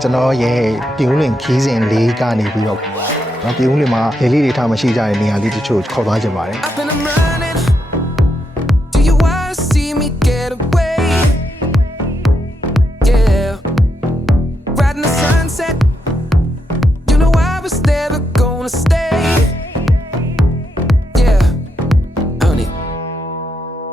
ကျွန်တော်ရဲ့ပြည်ဦးလွင်ခီးစဉ်လေးကနေပြီးတော့နော်ပြည်ဦးလွင်မှာလေလေးတွေထားမရှိကြတဲ့နေရာလေးတချို့ခေါ်သွားခြင်းပါတယ်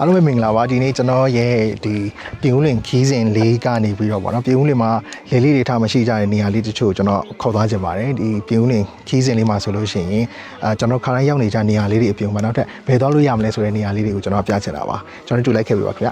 အားလုံးပဲမင်္ဂလာပါဒီနေ့ကျွန်တော်ရဲ့ဒီပြည်ဦးလွင်ခီးစဉ်လေးကနေပြီးတော့ဗောနော်ပြည်ဦးလွင်မှာလေလေးတွေထားမရှိကြတဲ့နေရာလေးတချို့ကျွန်တော်ခေါ်သွားခြင်းပါတယ်ဒီပြည်ဦးလွင်ခီးစဉ်လေးမှာဆိုလို့ရှိရင်အာကျွန်တော်ခါတိုင်းရောက်နေကြနေရာလေးတွေအပြင်မှာနောက်ထပ်ဘယ်သွားလို့ရမလဲဆိုတဲ့နေရာလေးတွေကိုကျွန်တော်ပြချင်တာပါကျွန်တော်တို့လိုက်ခဲ့ပြီပါခင်ဗျ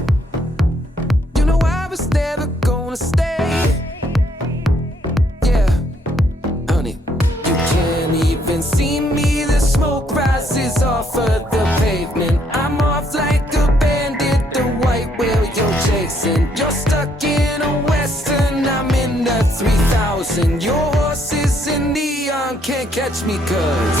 catch me cause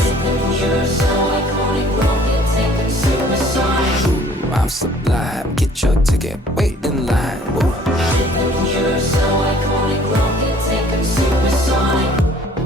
I'm sublime. Get your ticket. Wait in line. Ooh.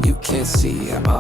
You can't see all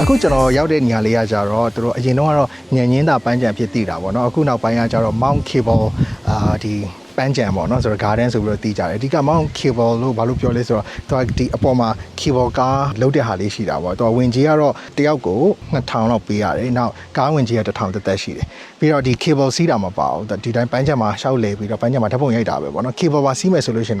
အခုကျွန်တော်ရောက်တဲ့နေရာလေးကကြတော့သူတို့အရင်တော့ကတော့ညဉ့်ညင်းတာပန်းကြံဖြစ်တည်တာပေါ့နော်အခုနောက်ပိုင်းကကြတော့ Mount Cable အာဒီပန်းကြံပေါ့နော်ဆိုတော့ garden ဆိုပြီးတော့တည်ကြတယ်အဓိက Mount Cable လို့ဘာလို့ပြောလဲဆိုတော့သူကဒီအပေါ်မှာ cable ကားလုတ်တဲ့ဟာလေးရှိတာပေါ့သူကဝင်ကြီးကတော့တယောက်ကို2000လောက်ပေးရတယ်နောက်ကားဝင်ကြီးက1000တက်တက်ရှိတယ်ပြီးတော့ဒီ cable စီးတာမပါဘူးဒီတိုင်းပန်းကြံမှာရှောက်လေပြီးတော့ပန်းကြံမှာဓာတ်ပုံရိုက်တာပဲပေါ့နော် cable ပါစီးမယ်ဆိုလို့ရှိရင်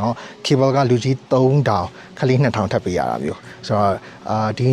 တော့ cable ကလူကြီး3000ခလေး2000ထပ်ပေးရတာမျိုးဆိုတော့အာဒီ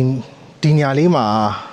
ဒီညာလေးမှာ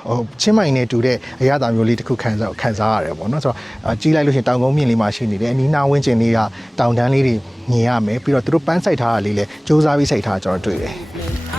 ဟိုချင်းမိုင်နဲ့တူတဲ့အရာသာမျိုးလေးတစ်ခုခံစားခံစားရတယ်ပေါ့နော်ဆိုတော့အာကြီးလိုက်လို့ရှိရင်တောင်ကုန်းမြင့်လေးမှာရှိနေတယ်အနီးနားဝန်းကျင်လေးကတောင်တန်းလေးတွေမြင်ရမယ်ပြီးတော့သူတို့ပန်းစိုက်ထားတာလေးလည်းစူးစမ်းပြီးစိုက်ထားတာကျွန်တော်တွေ့တယ်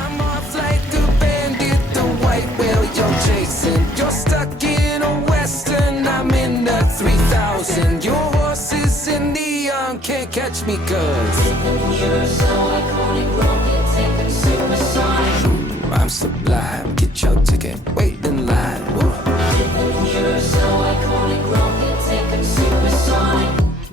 I'm off like a bandit, the white whale you're chasing. You're stuck in a western, I'm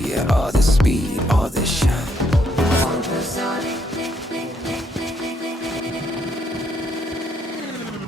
can't see all the speed, all this shine.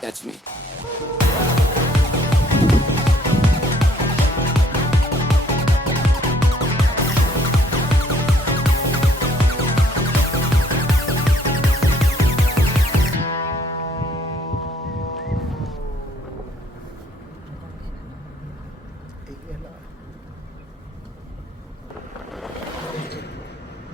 That's me. ။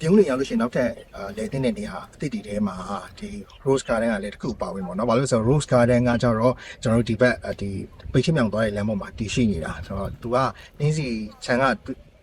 ပြုံးနေရောက်လို့ရှိရင်နောက်ထပ်အာလေတင်တဲ့နေရာအတိတ်တီထဲမှာဒီ Rose Garden ကလည်းတစ်ခုပါဝင်ပေါ့နော်။ဘာလို့လဲဆိုတော့ Rose Garden ကကြတော့ကျွန်တော်တို့ဒီဘက်အာဒီပိတ်ချင်းမြောင်သွားတဲ့လမ်းပေါ်မှာတည်ရှိနေတာ။ဆိုတော့သူကနင်းစီခြံက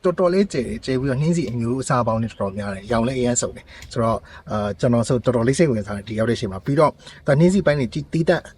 တော်တော်လေးကျယ်ကျယ်ပြီးတော့နှင်းစီအမျိုးအစားပေါင်းတွေတော်တော်များတယ်ရောင်လည်းအရင်စုံတယ်ဆိုတော့အာကျွန်တော်ဆိုတော်တော်လေးစိတ်ဝင်စားတယ်ဒီရောက်တဲ့ချိန်မှာပြီးတော့ဒါနှင်းစီပိုင်းတွေတီးတက်အာ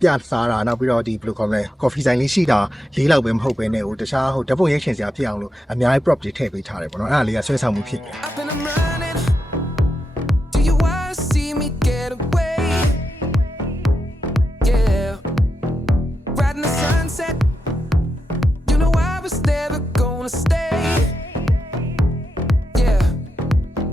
ပြစားတာနောက်ပြီးတော့ဒီဘယ်လိုခေါ်မလဲ coffee ဆိုင်လေးရှိတာလေးလောက်ပဲမဟုတ်ပဲねဟိုတခြားဟိုဓာတ်ပုံရိပ်ရှင်စရာဖြစ်အောင်လို့အများကြီး prop တွေထည့်ပေးထားတယ်ပေါ့နော်အဲ့ဒါလေးကဆွဲဆောင်မှုဖြစ်တယ်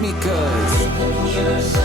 Can't catch me cause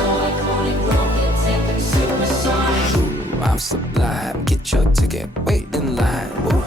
I'm sublime. Get your ticket. Wait in line. Woo.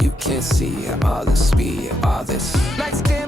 You can't see all the speed, all this. Lights, camera,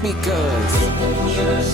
Can't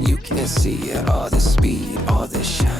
You can't see all the speed, all the shine.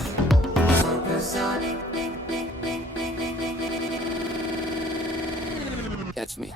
Catch me.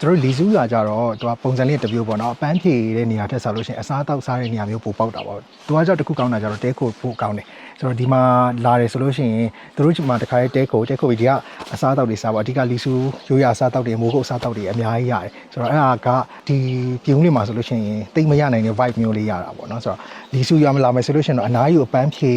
သူတို့လီစုရွာကြတော့သူကပုံစံလေးတစ်မျိုးပေါ့နော်အပန်းဖြေတဲ့နေရာထက်ဆိုလို့ရှိရင်အစားအသောက်စားတဲ့နေရာမျိုးပိုပေါက်တာပေါ့သူကကြောက်တစ်ခုကောင်းတာကြတော့တဲခိုပိုကောင်းတယ်ဆိုတော့ဒီမှာလာတယ်ဆိုလို့ရှိရင်သူတို့ဒီမှာတခါလေးတဲခိုတဲခိုပြီးဒီကအစားအသောက်တွေစားပေါ့အဓိကလီစုရိုးရအစားအသောက်တွေမိုးကုတ်အစားအသောက်တွေအများကြီးရတယ်ဆိုတော့အဲ့ဒါကဒီပြုံးလေးမှာဆိုလို့ရှိရင်တိတ်မရနိုင်တဲ့ vibe မျိုးလေးရတာပေါ့နော်ဆိုတော့လီစုရွာမလာမယ်ဆိုလို့ရှိရင်တော့အနားယူအပန်းဖြေ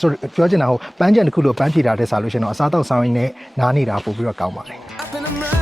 ဆိုတော့ပြောချင်တာဟိုပန်းကြံတစ်ခုလိုပန်းဖြေတာတဲ့ဆိုလို့ရှိရင်တော့အစားအသောက်စားရင်းနဲ့နားနေတာပို့ပြီးတော့ကောင်းပါတယ်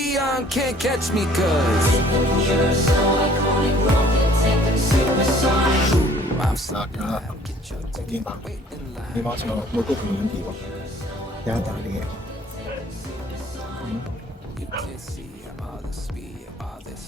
neon. Can't catch me cause I'm sublime. Get your ticket. Wait in line. ဒီမှာကျွန်တော်မကုတ်ကမန်းပြီပေါ့ရတာလေးရဲ့ You can't see all the speed, all this.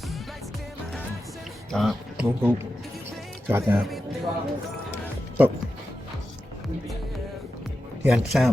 ဒါ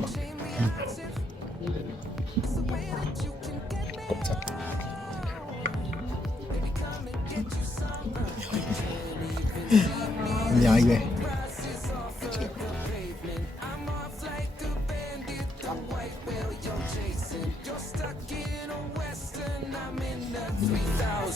မ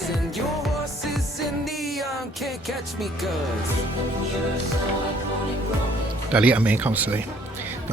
Thousand. Your horse is in the me cause ဒါလေးအမဲခောက်စလေး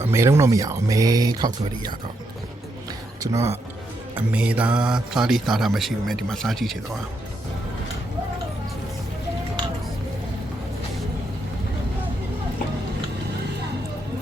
အမဲတော့တော့မရအောင်အမဲခောက်ဆွဲရရတော့ကျွန်တော်ကအမဲသားစားလေးစားတာမရှိဘူးမဲ့ဒီမှာစားကြည့်ချင်တော့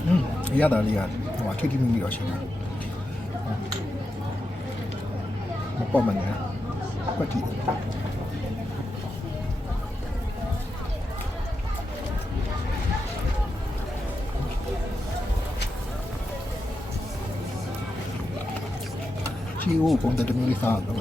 อืมရတာလေးကဟိုထိတိမိမိတော့ရှိတယ်မပေါ်မနေ ကွက်ကြည့်ချီကိုပုံတမျိုးလေးစားတော့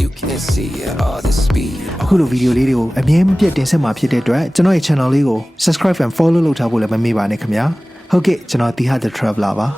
You can't see at all the speed အခုလိုဗီဒီယိုလေးတွေကိုအမြဲမပြတ်တင်ဆက်မှာဖြစ်တဲ့အတွက်ကျွန်တော်ရဲ့ channel လေးကို subscribe and follow လုပ်ထားဖို့လည်းမမေ့ပါနဲ့ခင်ဗျာဟုတ်ကဲ့ကျွန်တော်တီဟာ the traveler ပါ